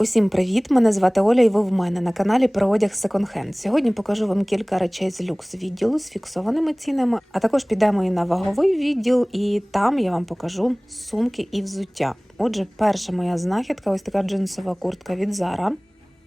Усім привіт! Мене звати Оля, і ви в мене на каналі про одяг секонд-хенд. Сьогодні покажу вам кілька речей з люкс відділу з фіксованими цінами, а також підемо і на ваговий відділ, і там я вам покажу сумки і взуття. Отже, перша моя знахідка ось така джинсова куртка від Zara.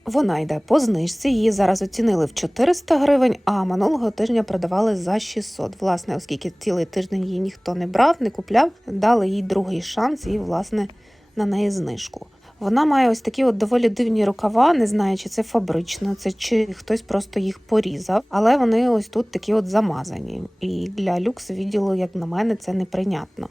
Вона йде по знижці, її зараз оцінили в 400 гривень, а минулого тижня продавали за 600. Власне, оскільки цілий тиждень її ніхто не брав, не купляв, дали їй другий шанс і, власне, на неї знижку. Вона має ось такі от доволі дивні рукава, не знаю, чи це фабрично, це чи хтось просто їх порізав, але вони ось тут такі от замазані. І для люкс відділу, як на мене, це неприйнятно.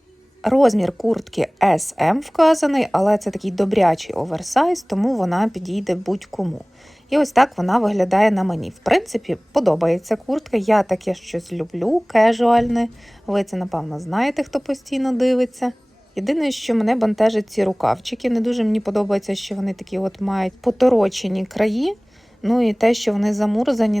Розмір куртки SM вказаний, але це такий добрячий оверсайз, тому вона підійде будь-кому. І ось так вона виглядає на мені. В принципі, подобається куртка. Я таке щось люблю, кежуальне. Ви це, напевно, знаєте, хто постійно дивиться. Єдине, що мене бентежить ці рукавчики. Не дуже мені подобається, що вони такі от мають поторочені краї. Ну і те, що вони замурзані,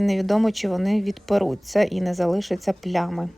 невідомо чи вони відперуться і не залишаться плями.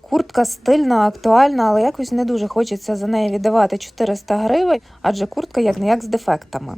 Куртка стильна, актуальна, але якось не дуже хочеться за неї віддавати 400 гривень, адже куртка як не як з дефектами.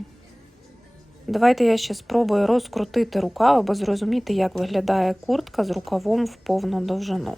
Давайте я ще спробую розкрутити рукав, аби зрозуміти, як виглядає куртка з рукавом в повну довжину.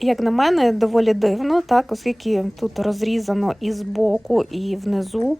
Як на мене, доволі дивно, так, оскільки тут розрізано і збоку, і внизу.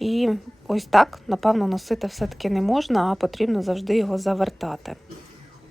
І ось так, напевно, носити все-таки не можна, а потрібно завжди його завертати.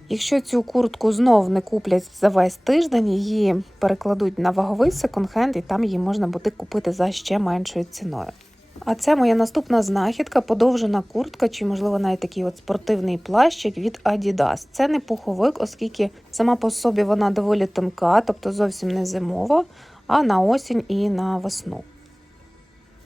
Якщо цю куртку знов не куплять за весь тиждень, її перекладуть на ваговий секонд-хенд, і там її можна буде купити за ще меншою ціною. А це моя наступна знахідка, подовжена куртка, чи, можливо, навіть такий от спортивний плащик від Adidas. Це не пуховик, оскільки сама по собі вона доволі тонка, тобто зовсім не зимова, а на осінь і на весну.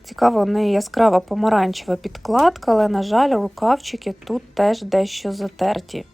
Цікаво, у неї яскрава помаранчева підкладка, але, на жаль, рукавчики тут теж дещо затерті.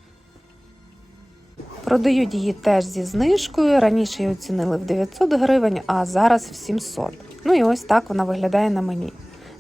Продають її теж зі знижкою. Раніше її оцінили в 900 гривень, а зараз в 700. Ну і ось так вона виглядає на мені.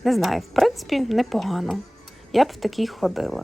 Не знаю, в принципі, непогано. Я б в такій ходила.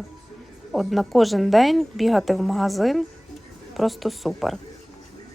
От на кожен день бігати в магазин просто супер.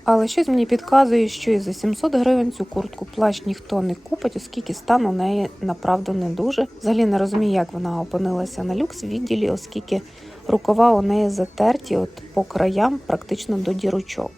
Але щось мені підказує, що і за 700 гривень цю куртку плащ ніхто не купить, оскільки стан у неї направду не дуже. Взагалі не розумію, як вона опинилася на люкс відділі, оскільки рукава у неї затерті от по краям практично до дірочок.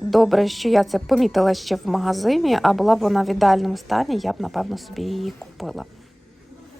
Добре, що я це помітила ще в магазині, а була б вона в ідеальному стані, я б напевно собі її купила.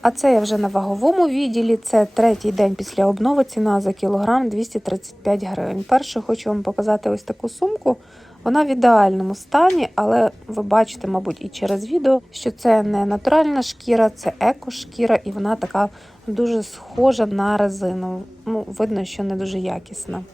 А це я вже на ваговому відділі. Це третій день після обнови. Ціна за кілограм 235 гривень. Перше хочу вам показати ось таку сумку. Вона в ідеальному стані, але ви бачите, мабуть, і через відео, що це не натуральна шкіра, це еко-шкіра, і вона така дуже схожа на резину. Ну, видно, що не дуже якісна.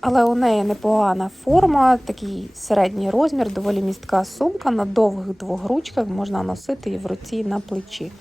Але у неї непогана форма, такий середній розмір, доволі містка сумка. На довгих двох ручках можна носити і в руці, і на плечі.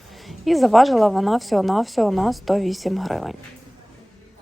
І заважила вона всього-навсього на 108 гривень.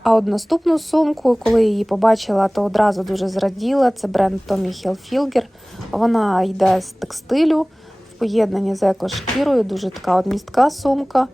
А от наступну сумку, коли її побачила, то одразу дуже зраділа. Це бренд Tommy Hilfiger. Вона йде з текстилю в поєднанні з екошкірою, дуже така от містка сумка.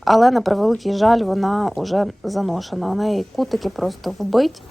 Але на превеликий жаль, вона вже заношена. У неї кутики просто вбить.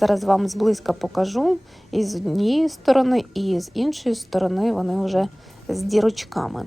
Зараз вам зблизька покажу. І з однієї сторони, і з іншої сторони вони вже з дірочками.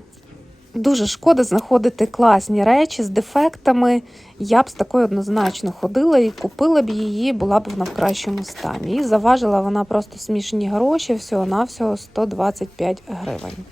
Дуже шкода знаходити класні речі з дефектами. Я б з такою однозначно ходила і купила б її, була б вона в кращому стані. І заважила вона просто смішні гроші, всього-навсього 125 гривень.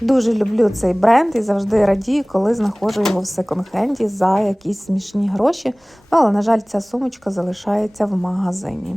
Дуже люблю цей бренд і завжди радію, коли знаходжу його в секонд-хенді за якісь смішні гроші. Ну, але, на жаль, ця сумочка залишається в магазині.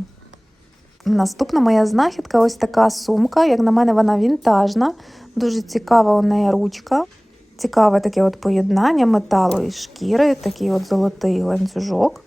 Наступна моя знахідка ось така сумка. Як на мене, вона вінтажна. Дуже цікава у неї ручка. Цікаве таке от поєднання металу і шкіри, такий от золотий ланцюжок.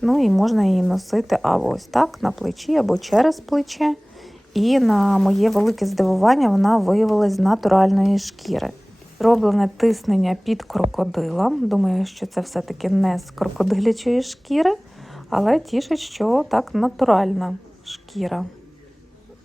Ну і можна її носити або ось так на плечі, або через плече. І на моє велике здивування вона виявилась з натуральної шкіри. Роблене тиснення під крокодила. Думаю, що це все-таки не з крокодилячої шкіри, але тішить, що так натуральна шкіра.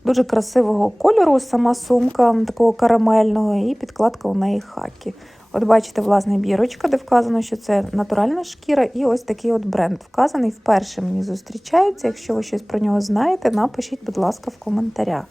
Дуже красивого кольору сама сумка, такого карамельного, і підкладка у неї хакі. От бачите, власне, бірочка, де вказано, що це натуральна шкіра, і ось такий от бренд вказаний. Вперше мені зустрічається. Якщо ви щось про нього знаєте, напишіть, будь ласка, в коментарях.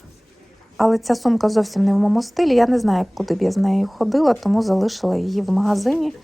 Але ця сумка зовсім не в моєму стилі. Я не знаю, куди б я з нею ходила, тому залишила її в магазині.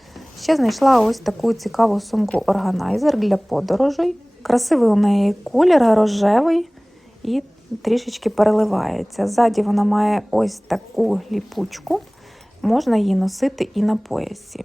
Ще знайшла ось таку цікаву сумку органайзер для подорожей. Красивий у неї колір, рожевий і трішечки переливається. Ззаді вона має ось таку ліпучку, можна її носити і на поясі.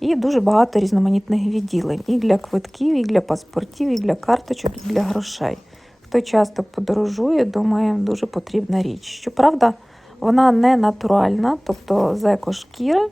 І дуже багато різноманітних відділень і для квитків, і для паспортів, і для карточок, і для грошей. Хто часто подорожує, думає, дуже потрібна річ. Щоправда, вона не натуральна, тобто з екошкіри.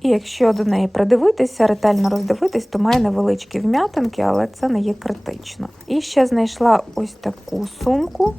І якщо до неї придивитися, ретельно роздивитись, то має невеличкі вм'ятинки, але це не є критично. І ще знайшла ось таку сумку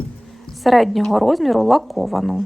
середнього розміру лаковану.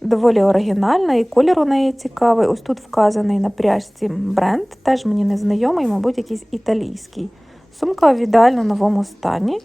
Доволі оригінальна, і колір у неї цікавий. Ось тут вказаний на пряжці бренд, теж мені незнайомий, мабуть, якийсь італійський. Сумка в ідеально новому стані.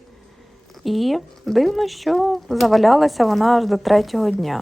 І дивно, що завалялася вона аж до третього дня.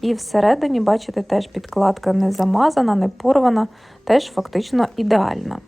І всередині, бачите, теж підкладка не замазана, не порвана, теж фактично ідеальна.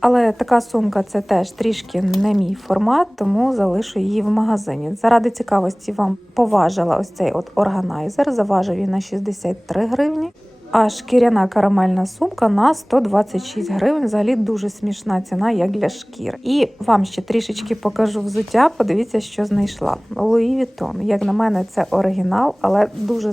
Але така сумка це теж трішки не мій формат, тому залишу її в магазині. Заради цікавості вам поважила ось цей от органайзер, заважив він на 63 гривні. А шкіряна карамельна сумка на 126 гривень. Взагалі дуже смішна ціна, як для шкір. І вам ще трішечки покажу взуття. Подивіться, що знайшла. Луї Вітон. Як на мене, це оригінал, але дуже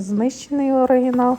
знищений оригінал.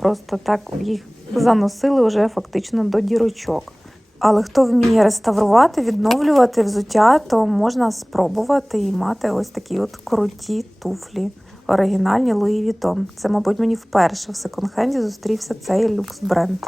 Просто так їх заносили вже фактично до дірочок. Але хто вміє реставрувати, відновлювати взуття, то можна спробувати і мати ось такі от круті туфлі. Оригінальні Луї Вітон. Це, мабуть, мені вперше в секонд-хенді зустрівся цей люкс бренд.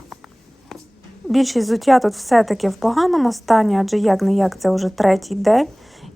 Більшість взуття тут все-таки в поганому стані, адже як не як це вже третій день,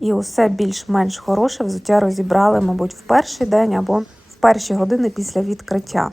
і усе більш-менш хороше взуття розібрали, мабуть, в перший день або в перші години після відкриття.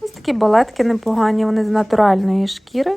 Ось такі балетки непогані, вони з натуральної шкіри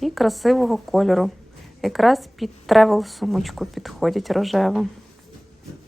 і красивого кольору. Якраз під тревел сумочку підходять рожеву.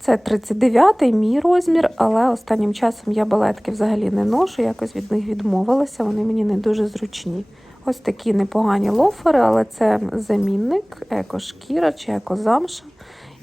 Це 39-й мій розмір, але останнім часом я балетки взагалі не ношу, якось від них відмовилася, вони мені не дуже зручні. Ось такі непогані лофери, але це замінник, екошкіра чи екозамша.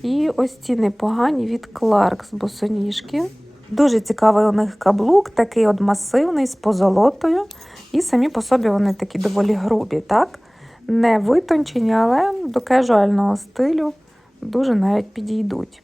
І ось ці непогані від Clarks босоніжки. Дуже цікавий у них каблук, такий от масивний з позолотою. І самі по собі вони такі доволі грубі, так? Не витончені, але до кежуального стилю дуже навіть підійдуть.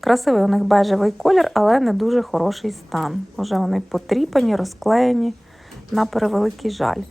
Красивий у них бежевий колір, але не дуже хороший стан. Уже вони потріпані, розклеєні на перевеликий жаль.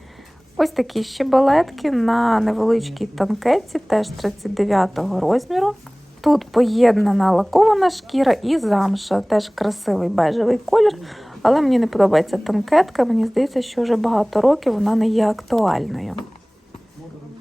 Ось такі ще балетки на невеличкій танкетці, теж 39-го розміру. Тут поєднана лакована шкіра і замша, теж красивий бежевий колір, але мені не подобається танкетка. Мені здається, що вже багато років вона не є актуальною.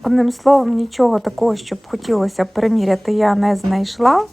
Одним словом, нічого такого, щоб хотілося приміряти, я не знайшла.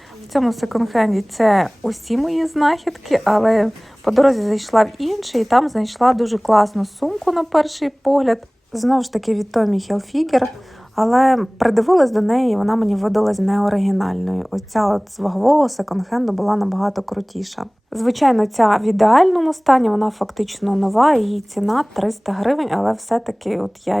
В цьому секонд-хенді це усі мої знахідки, але по дорозі зайшла в інший і там знайшла дуже класну сумку на перший погляд. Знову ж таки від Tommy Hilfiger, але придивилась до неї, вона мені видалась неоригінальною. Оця от з вагового секонд-хенду була набагато крутіша. Звичайно, ця в ідеальному стані, вона фактично нова, її ціна 300 гривень, але все-таки от я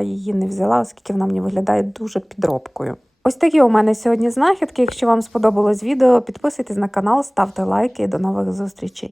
її не взяла, оскільки вона мені виглядає дуже підробкою. Ось такі у мене сьогодні знахідки. Якщо вам сподобалось відео, підписуйтесь на канал, ставте лайки і до нових зустрічей.